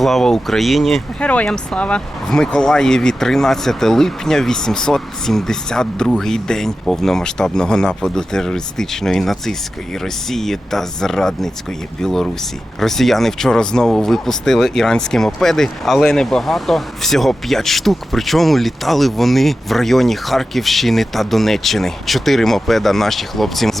Слава Україні! Героям слава! В Миколаєві 13 липня 872 день повномасштабного нападу терористичної нацистської Росії та зрадницької Білорусі. Росіяни вчора знову випустили іранські мопеди, але не багато. Всього 5 штук. Причому літали вони в районі Харківщини та Донеччини. Чотири мопеда наші хлопці з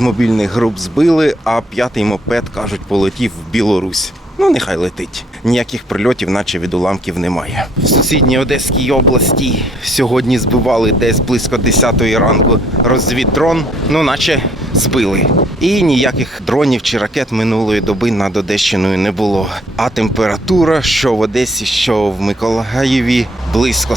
мобільних груп збили, а п'ятий мопед кажуть полетів в Білорусь. Ну, нехай летить. Ніяких прильотів, наче від уламків, немає. В сусідній Одеській області сьогодні збивали десь близько 10 ранку розвіддрон, ну наче збили. І ніяких дронів чи ракет минулої доби над Одещиною не було. А температура, що в Одесі, що в Миколаєві, близько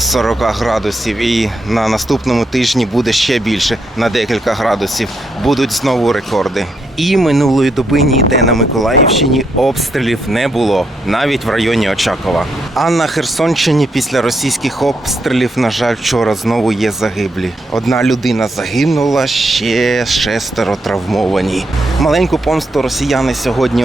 40 градусів. І на наступному тижні буде ще більше на декілька градусів. Будуть знову рекорди. І минулої доби ніде на Миколаївщині обстрілів не було, навіть в районі Очакова. А на Херсонщині після російських обстрілів, на жаль, вчора знову є загиблі. Одна людина загинула, ще шестеро травмовані. Маленьку помсту росіяни сьогодні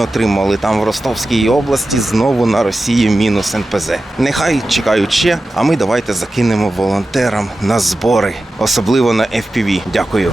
отримали там в Ростовській області. Знову на Росії мінус НПЗ. Нехай чекають ще, а ми давайте закинемо волонтерам на збори, особливо на FPV. Дякую.